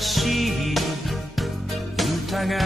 歌が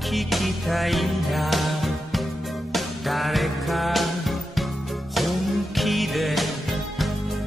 聞きたいな誰か本気で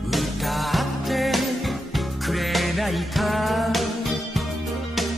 歌ってくれないか？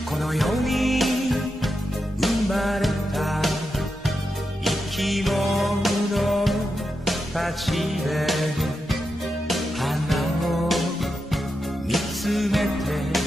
この世に生まれた生き物たちで。進て